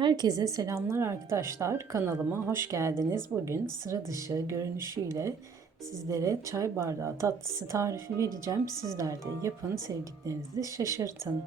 Herkese selamlar arkadaşlar. Kanalıma hoş geldiniz. Bugün sıra dışı görünüşüyle sizlere çay bardağı tatlısı tarifi vereceğim. Sizler de yapın, sevdiklerinizi şaşırtın.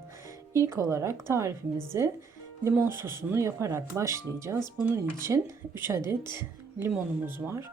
İlk olarak tarifimizi limon sosunu yaparak başlayacağız. Bunun için 3 adet limonumuz var.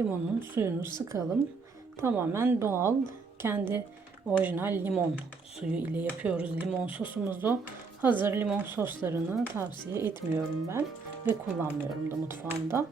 Limonun suyunu sıkalım. Tamamen doğal, kendi orijinal limon suyu ile yapıyoruz limon sosumuzu. Hazır limon soslarını tavsiye etmiyorum ben ve kullanmıyorum da mutfağımda.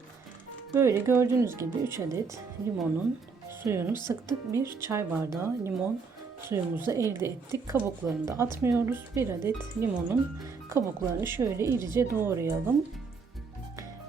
Böyle gördüğünüz gibi 3 adet limonun suyunu sıktık. Bir çay bardağı limon suyumuzu elde ettik. Kabuklarını da atmıyoruz. Bir adet limonun kabuklarını şöyle irice doğrayalım.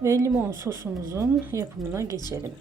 Ve limon sosumuzun yapımına geçelim.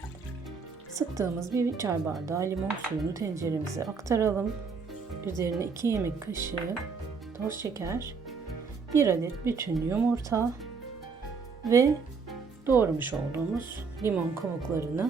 Sıktığımız bir çay bardağı limon suyunu tenceremize aktaralım. Üzerine 2 yemek kaşığı toz şeker, 1 adet bütün yumurta ve doğramış olduğumuz limon kabuklarını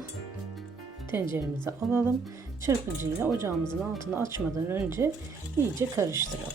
tenceremize alalım. Çırpıcıyla ocağımızın altını açmadan önce iyice karıştıralım.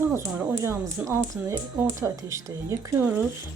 Daha sonra ocağımızın altını orta ateşte yakıyoruz.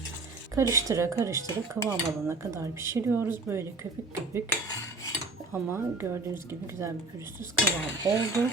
Karıştıra karıştıra kıvam alana kadar pişiriyoruz. Böyle köpük köpük ama gördüğünüz gibi güzel bir pürüzsüz kıvam oldu.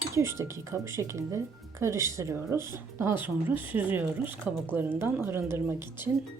2-3 dakika bu şekilde karıştırıyoruz. Daha sonra süzüyoruz kabuklarından arındırmak için.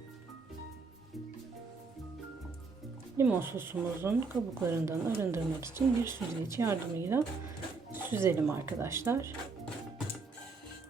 Limon sosumuzun kabuklarından arındırmak için bir süzgeç yardımıyla süzelim arkadaşlar.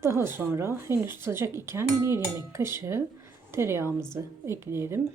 Daha sonra henüz sıcak iken bir yemek kaşığı tereyağımızı ekleyelim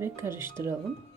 ve karıştıralım.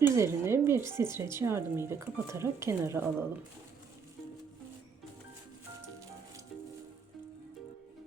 Üzerini bir streç yardımıyla kapatarak kenara alalım.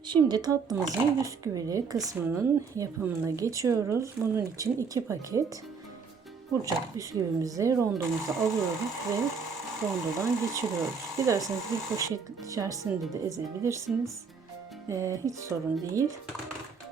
Şimdi tatlımızın bisküvili kısmının yapımına geçiyoruz. Bunun için iki paket burçak bisküvimizi rondomuza alıyoruz ve rondodan geçiriyoruz. Dilerseniz bir poşet içerisinde de ezebilirsiniz. Ee, hiç sorun değil.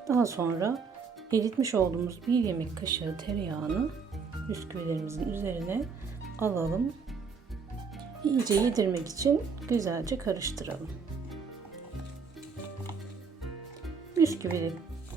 Daha sonra eritmiş olduğumuz bir yemek kaşığı tereyağını bisküvilerimizin üzerine alalım. İyice yedirmek için güzelce karıştıralım. Bisküvi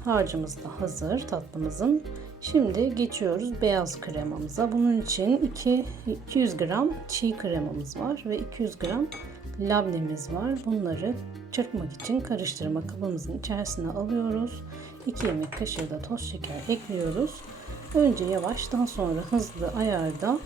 harcımız da hazır tatlımızın. Şimdi geçiyoruz beyaz kremamıza. Bunun için 2 200 gram çiğ kremamız var ve 200 gram labnemiz var. Bunları çırpmak için karıştırma kabımızın içerisine alıyoruz. 2 yemek kaşığı da toz şeker ekliyoruz. Önce yavaş daha sonra hızlı ayarda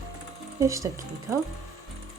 5 dakika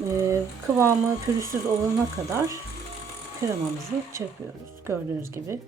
e, kıvamı pürüzsüz olana kadar kremamızı çırpıyoruz. Gördüğünüz gibi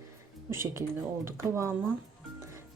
bu şekilde oldu kıvamı.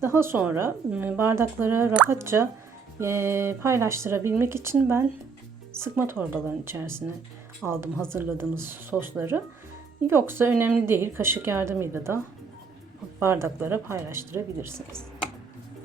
Daha sonra e, bardaklara rahatça e, paylaştırabilmek için ben sıkma torbaların içerisine aldım hazırladığımız sosları. Yoksa önemli değil. Kaşık yardımıyla da bardaklara paylaştırabilirsiniz.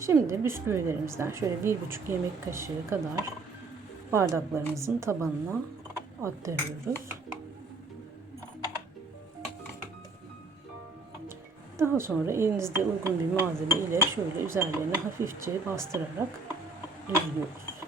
Şimdi bisküvilerimizden şöyle bir buçuk yemek kaşığı kadar bardaklarımızın tabanına aktarıyoruz. Daha sonra elinizde uygun bir malzeme ile şöyle üzerlerine hafifçe bastırarak düzlüyoruz.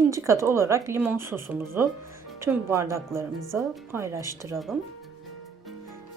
İkinci kat olarak limon sosumuzu tüm bardaklarımıza paylaştıralım.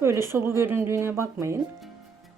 Böyle solu göründüğüne bakmayın.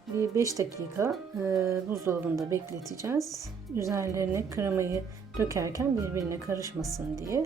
Bir 5 dakika e, buzdolabında bekleteceğiz. Üzerlerine kremayı dökerken birbirine karışmasın diye.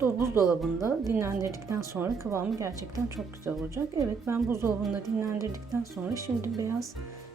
Buzdolabında dinlendirdikten sonra kıvamı gerçekten çok güzel olacak. Evet ben buzdolabında dinlendirdikten sonra şimdi beyaz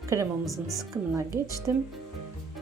kremamızın sıkımına geçtim.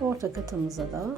Orta katımıza da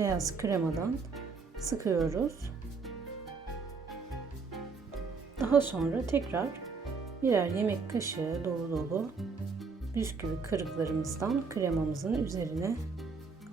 beyaz kremadan sıkıyoruz. Daha sonra tekrar birer yemek kaşığı dolu dolu bisküvi kırıklarımızdan kremamızın üzerine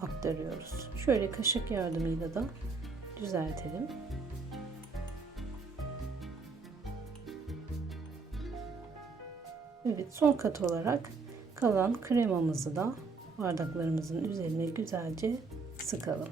aktarıyoruz. Şöyle kaşık yardımıyla da düzeltelim. Evet son kat olarak kalan kremamızı da bardaklarımızın üzerine güzelce sıkalım.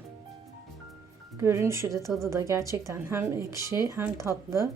Görünüşü de tadı da gerçekten hem ekşi hem tatlı.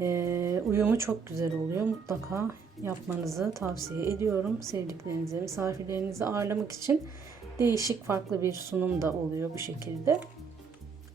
Ee, uyumu çok güzel oluyor. Mutlaka yapmanızı tavsiye ediyorum. Sevdiklerinizi, misafirlerinizi ağırlamak için değişik farklı bir sunum da oluyor bu şekilde.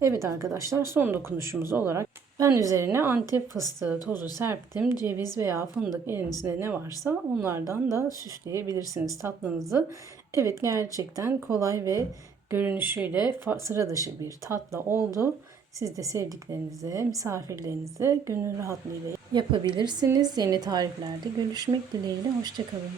Evet arkadaşlar son dokunuşumuz olarak ben üzerine antep fıstığı tozu serptim. Ceviz veya fındık elinizde ne varsa onlardan da süsleyebilirsiniz tatlınızı. Evet gerçekten kolay ve görünüşüyle sıra dışı bir tatlı oldu. Siz de sevdiklerinize, misafirlerinize gönül rahatlığıyla yapabilirsiniz. Yeni tariflerde görüşmek dileğiyle. Hoşçakalın.